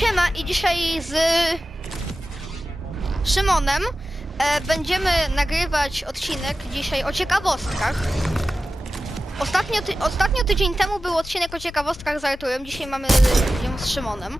siema i dzisiaj z Szymonem e, będziemy nagrywać odcinek dzisiaj o ciekawostkach. Ostatnio, ty, ostatnio tydzień temu był odcinek o ciekawostkach z Arturem, dzisiaj mamy ją z Szymonem.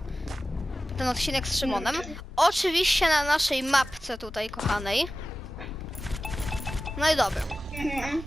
Ten odcinek z Szymonem. Oczywiście na naszej mapce tutaj kochanej. No i dobra. Mhm.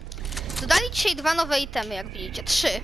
Dodali dzisiaj dwa nowe itemy, jak widzicie. Trzy.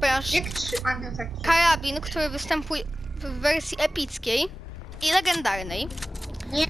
Ponieważ Jak trzy? A, no tak. karabin, który występuje w wersji epickiej i legendarnej. Nie.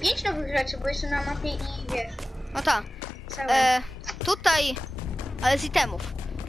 Pięć nowych rzeczy, bo jeszcze na mapie i wiesz. No tak. E, tutaj, ale z itemów.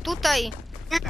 Tutaj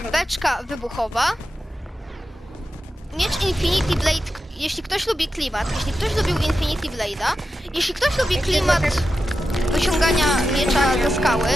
No, beczka wybuchowa. Miecz Infinity Blade. Jeśli ktoś lubi klimat, jeśli ktoś lubił Infinity Blade'a, jeśli ktoś lubi klimat wyciągania miecza ze skały,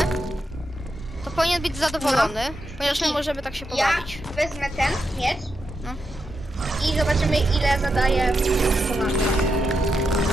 to powinien być zadowolony, ponieważ my I możemy tak się Ja pobawić. wezmę ten miecz No. I zobaczymy ile zadaje.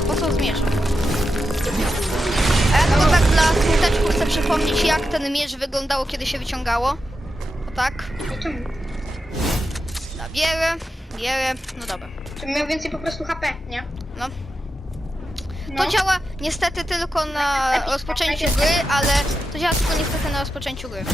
Po co zmierzam? A ja tylko tak dla smuteczku chcę przypomnieć, jak ten miecz wyglądało, kiedy się wyciągało. O tak. Na bierę, bierę, no dobra. Czy miał więcej po prostu HP, nie? No. No. To działa niestety tylko na Epicka, rozpoczęciu najpierw- gry, ale to działa tylko niestety na rozpoczęciu gry.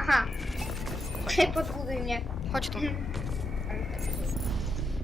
Aha. Podbuduj mnie. Chodź tu.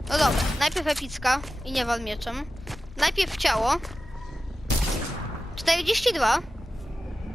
No dobra, najpierw epicka i nie wal mieczem. Najpierw ciało. 42.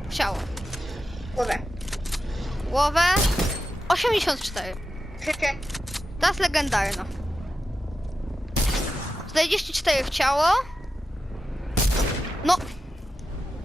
W ciało. Głowę. Głowę. 84. Hehe. To jest legendarna. 44 w ciało. No,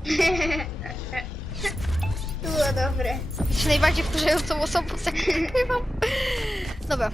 Było dobre. jesteś najbardziej wkurzającą osobą, jaką nagrywam. Dobra.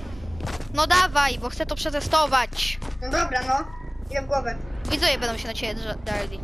No dawaj, bo chcę to przetestować. No dobra, no. Idę w głowę. Widzowie będą się na ciebie drze- darli.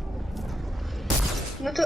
No to...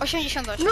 88. No,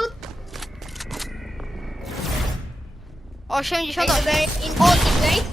88. Ej, Infinity Blade.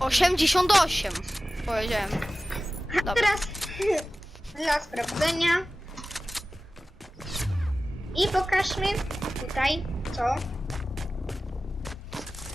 88. Powiedziałem. Dobra. teraz dla sprawdzenia. I pokażmy tutaj co.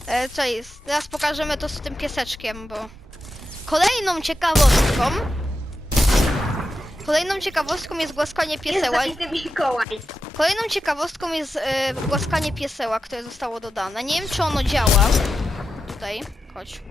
E, co jest? Teraz pokażemy to z tym pieseczkiem, bo kolejną ciekawostką Kolejną ciekawostką jest głaskanie pieseła. Jest zabity Mikołaj. Kolejną ciekawostką jest e, głaskanie pieseła, które zostało dodane. Nie wiem, czy ono działa. Tutaj, chodź.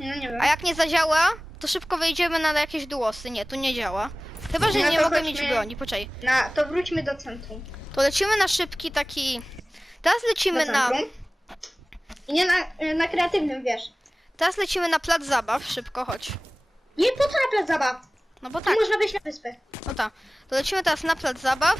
No nie wiem. A jak nie zadziała, to szybko wejdziemy na jakieś duosy. Nie, tu nie działa. Chyba, że No nie to mogę chodźmy. mieć broni. Poczekaj. Na, to wróćmy do centrum. To lecimy na szybki taki... Teraz lecimy na... centrum. I nie na, na kreatywnym, wiesz. Teraz lecimy na plac zabaw. Szybko, chodź. Nie po co na plac zabaw? No bo Tu tak, można wejść na wyspę. no tak. To lecimy teraz na plac zabaw.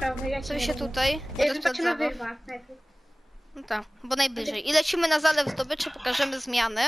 Prawda, ja Co się tutaj? Bo to jest plac zobaczymy zabaw. najpierw. No tak, bo najbliżej. I lecimy na zalew zdobyczy, pokażemy zmiany.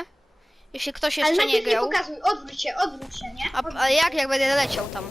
Jeśli ktoś jeszcze nie najpierw nie grał. pokazuj, odwróć się, odwróć się, nie? A, ale jak, jak będę leciał tam?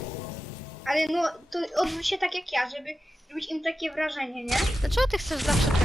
Ale no, to odwróć się tak jak ja, żeby zrobić im takie wrażenie, nie? Dlaczego ty chcesz zawsze tak?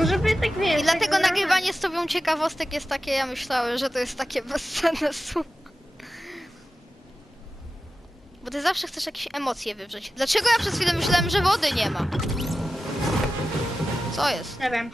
No żeby tak wiesz. I dlatego tak nagrywanie z tobą ciekawostek jest takie, ja myślałem, że to jest takie bez sensu. Bo ty zawsze chcesz jakieś emocje wywrzeć. Dlaczego ja przez chwilę myślałem, że wody nie ma? Co jest? Nie wiem.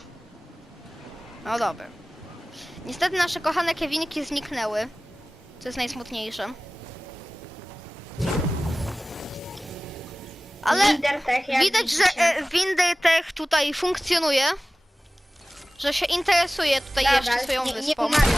No dobra. Niestety nasze kochane Kewinki zniknęły. Co jest najsmutniejsze. Ale jak widać, że widzicie. e, Windertech tutaj funkcjonuje. Że się interesuje tutaj Dobra, jeszcze swoją nie, nie wyspą. umarło.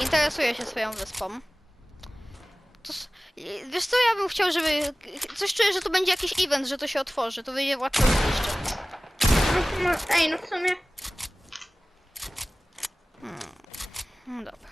Interesuje się swoją wyspą. To, s- i- wiesz co, ja bym chciał, żeby... Coś czuję, że to będzie jakiś event, że to się otworzy. To wyjdzie jeszcze. No, no, ej, no w sumie. No dobra.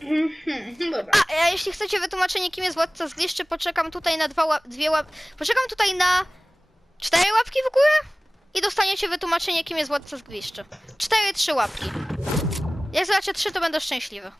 Mhm, dobra. A, a jeśli chcecie wytłumaczenie, kim jest władca z gliszczy, poczekam tutaj na dwa łap... dwie łap... Poczekam tutaj na cztery łapki w górę i dostaniecie wytłumaczenie, kim jest władca z gliszczy. Cztery, trzy łapki. Jak zobaczę trzy, to będę szczęśliwy.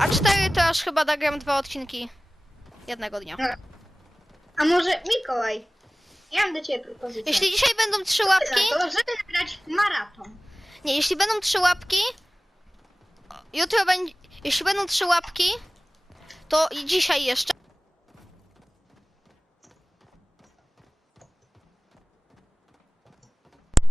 A cztery to aż chyba nagram dwa odcinki jednego dnia. A może Mikołaj? Ja mam do ciebie propozycję. Jeśli dzisiaj będą trzy łapki... To żeby nagrać maraton. Nie, jeśli będą trzy łapki... Jutro będzie... Jeśli będą trzy łapki, to i dzisiaj jeszcze...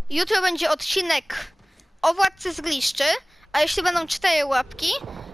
jutro będzie odcinek o Władcy z Gliszczy, a jeśli będą cztery łapki,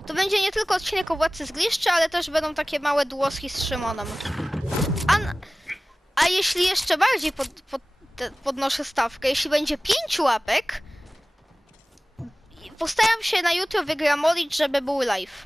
to będzie nie tylko odcinek o Władcy z Gliszczy, ale też będą takie małe dłoski z Szymonem. A, a jeśli jeszcze bardziej pod, pod, podnoszę stawkę, jeśli będzie pięć łapek, postaram się na jutro wygramolić, żeby był live.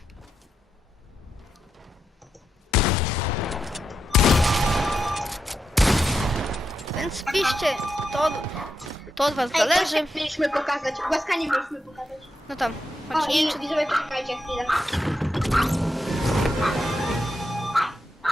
Więc piszcie, to, to od was Ej, zależy. właśnie mieliśmy pokazać, głaskanie mieliśmy pokazać. No tam, O, patrz, nie i czy... widzowie, poczekajcie chwilę.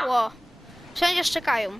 Ło. Wszędzie szczekają.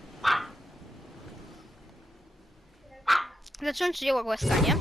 Zacząłem czy dzieło głaskanie.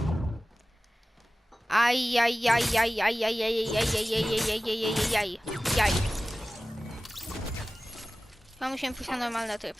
Aj, aj, aj, aj, aj, aj, aj, aj, aj, aj, aj, aj, aj, aj, aj, aj, jaj. Ja musimy pójść na normalny tryb.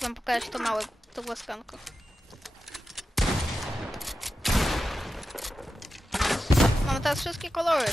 Wam pokazać to małe, to głaskanko. Mamy teraz wszystkie kolory.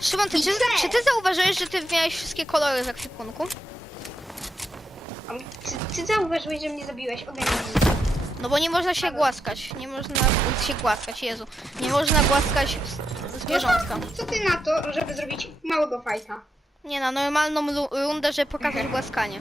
Szymon, ty, czy, czy ty zauważyłeś, że ty miałeś wszystkie kolory w ekwipunku? A Czy, czy zauważyłeś, że mnie zabiłeś? No bo nie można się głaskać. Nie można się głaskać, Jezu. Nie można głaskać z- zwierzątka. No to, co ty na to, żeby zrobić małego fajta? Nie na normalną lu- rundę, żeby pokazać głaskanie.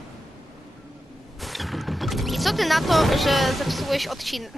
I co ty na to, że zepsułeś odcinek?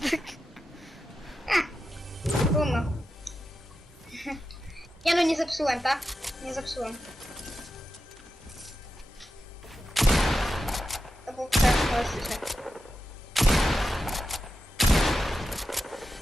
Trudno. Ja no nie zepsułem, tak? Nie zepsułem.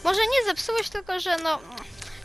Może nie zepsułeś, tylko że no...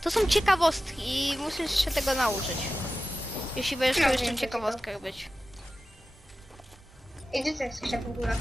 To są ciekawostki i musisz się tego nauczyć. Jeśli będziesz No, chciał jeszcze wiem, w ciekawostkach być. I gdzie to jest jeszcze w ogóle?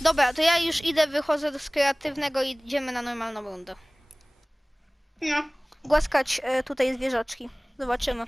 Dobra, to ja już idę, wychodzę z kreatywnego i idziemy na normalną rundę. No. Głaskać e, tutaj zwierzaczki. Zobaczymy.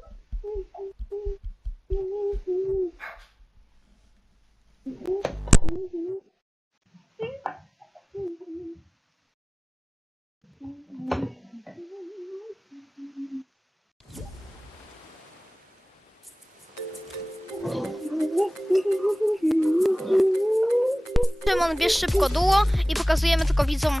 Szymon, bierz szybko duo i pokazujemy tylko widzom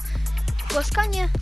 głaskanie.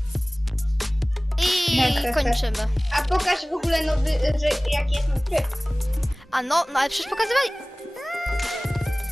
I kończymy. A pokaż w ogóle nowy, że jaki jest nowy tryb. A no, no ale przecież pokazywali...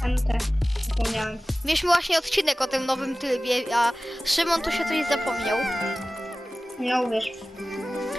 A no tak, zapomniałem. Mieliśmy właśnie odcinek o tym nowym trybie, a Szymon to się coś zapomniał. No uwierz.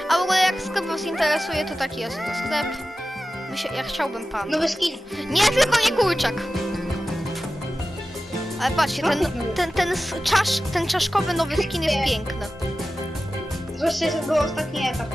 A w ogóle jak sklep was interesuje, to taki jest to sklep. My się, ja chciałbym pan. Nowy skin. Nie, tylko nie kurczak. Ale patrzcie, ten, ten, ten, czasz, ten czaszkowy nowy skin jest piękny. Zwłaszcza, że był ostatni etap.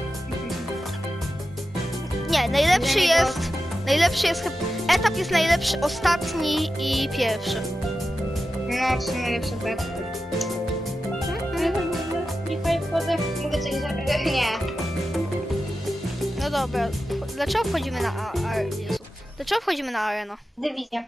Nie, najlepszy Dla niego- jest. Najlepszy jest. Etap jest najlepszy, ostatni i pierwszy. No, to są najlepsze bety. Free wchodzę, mogę coś? Nie. No dobra. Dlaczego wchodzimy na a, a, Jezu. Dlaczego wchodzimy na arenę? Dywizja.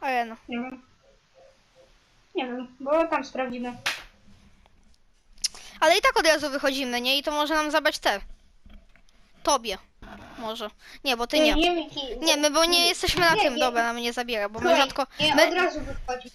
Arena. Nie wiem. Nie wiem, bo tam sprawdzimy. Ale i tak od razu wychodzimy, nie? I to może nam zabrać te. Tobie. Może. Nie, bo ty nie. Nie, my bo nie jesteśmy na tym, dobra, nam nie zabiera, bo my rzadko. Nie, My... od razu wychodzi.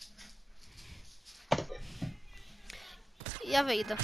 Ja wyjdę.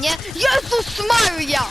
Nie. Jezus Maria!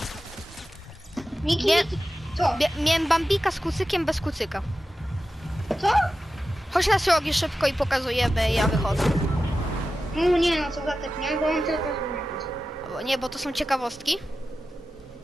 Miki, Nie. Miki. Co? Miałem bambika z kucykiem bez kucyka. Co? Chodź na srogi szybko i pokazujemy, ja wychodzę. No nie, no co za nie? Bo on tylko. Bo- Nie, bo to są ciekawostki.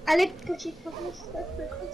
Ale po ciekawostkach,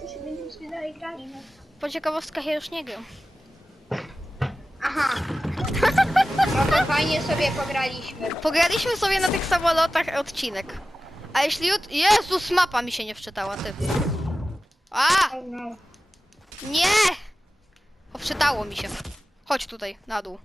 to się będziemy dalej grali, no. Po ciekawostkach ja już nie gram. Aha. No to fajnie sobie pograliśmy. Pograliśmy sobie na tych samolotach odcinek. A jeśli jut... Jezus, mapa mi się nie wczytała, ty. A! Oh no. Nie! O, wczytało mi się. Chodź tutaj, na dół.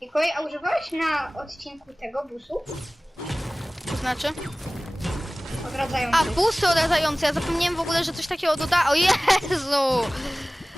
Mikołaj, a używałeś na odcinku tego busu? Znaczy? A, busy odradzające. Ja zapomniałem w ogóle, że coś takiego doda... O Jezu!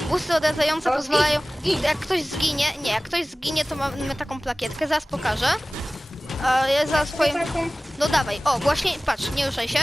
Busy odradzające pozwalają... Jak ktoś zginie... Nie, jak ktoś zginie, to mamy taką plakietkę. Zaraz pokażę. A ja zaraz powiem... Taką- No dawaj. O, właśnie, patrz, nie ruszaj się.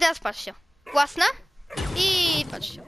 teraz patrzcie. Własne. I patrzcie.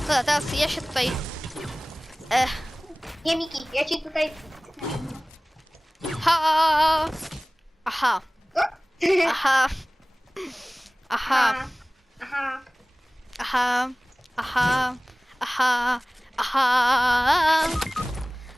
Dobra, teraz ja się tutaj... E, Nie, Miki, ja ci tutaj... ha! Aha, aha. Aha, Aha. aha, aha, aha, aha.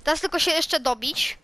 Teraz tylko się jeszcze dobić.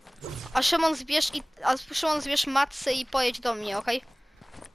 A Szymon zbierz i... A Szymon zbierz macy i pojedź do mnie, okej?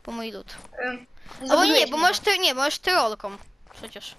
Po mój lód. Ym, Albo nie, zbudujesz bo możesz ty, nie, możesz tyrolką. Przecież.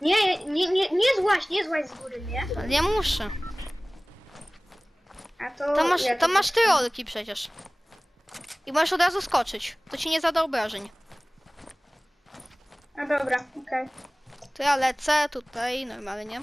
Nie, nie, nie, nie złaź, nie złaź z góry, nie? Ale ja muszę. A to... Tam masz, ja to masz tak- tyrolki przecież. I możesz od razu skoczyć. To ci nie zada obrażeń. A dobra, okej. To ja lecę tutaj normalnie.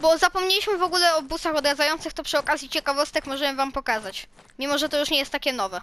Bo zapomnieliśmy w ogóle o busach odradzających, to przy okazji ciekawostek możemy wam pokazać. Mimo, że to już nie jest takie nowe.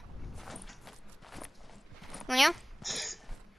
No nie?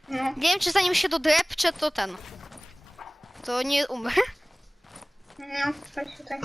No. Nie wiem, czy zanim się dodrepczę, to ten. To nie umrę. No, chodź tutaj.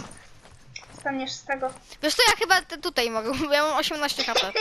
Staniesz z tego. Wiesz co, ja chyba tutaj mogę, bo ja mam 18 HP.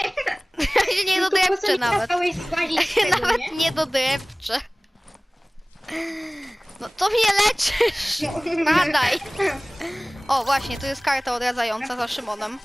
Ja się nie No mi nawet. kazałeś zwalić z tego, Nawet nie? nie dodrepczę. No to mnie leczysz! No. Badaj. O, właśnie, tu jest karta odradzająca za Szymonem.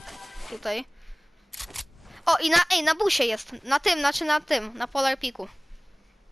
Tutaj. O, i na, ej, na busie jest. Na tym, znaczy na tym, na Polar Piku.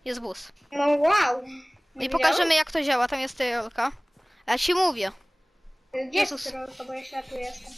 Jest bus. No wow. No i pokażemy jak to działa, tam jest tyrolka. Ja ci mówię. Gdzie jest Jezus. Tyrolka, bo ja się tu jestem.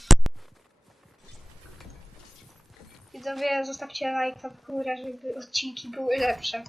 Widzowie, zostawcie lajka w górę, żeby odcinki były lepsze.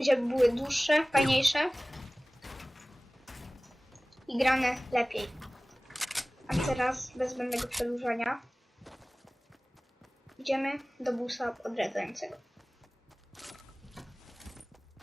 Żeby były dłuższe, fajniejsze. I grane lepiej. A teraz, bez zbędnego przedłużania, idziemy do busa odradzającego.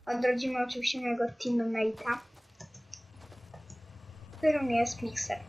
Odrodzimy oczywiście mojego teammate'a, którym jest Mixer.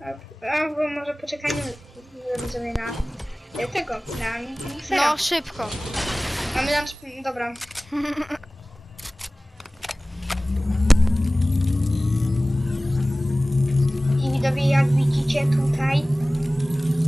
A, a bo może poczekajmy widzowie na e, tego, na Mixera. No, szybko. Mamy lunch, dobra. I widzowie, jak widzicie tutaj,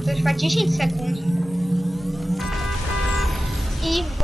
to trwa 10 sekund.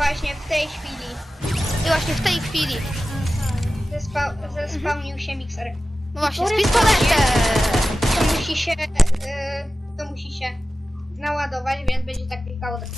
Właśnie w tej chwili I właśnie w tej chwili. zespa zespałnił się mikser. No właśnie, z pistoletem! To musi się, e, to musi się naładować, więc będzie tak klikało tak.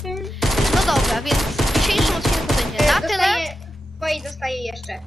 No dobra, więc w dzisiejszym odcinku będzie E, na tyle. dostaje, Twoi dostaje jeszcze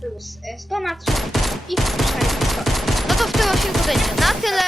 plus e, 100 na 3 i przynajmniej 100. No to w tym odcinku będzie na tyle.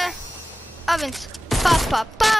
A więc pa, pa, pa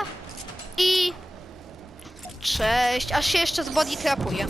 i cześć. Aż się jeszcze z body trapuje.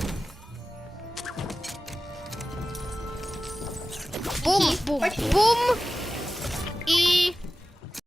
Bum, bum, bum i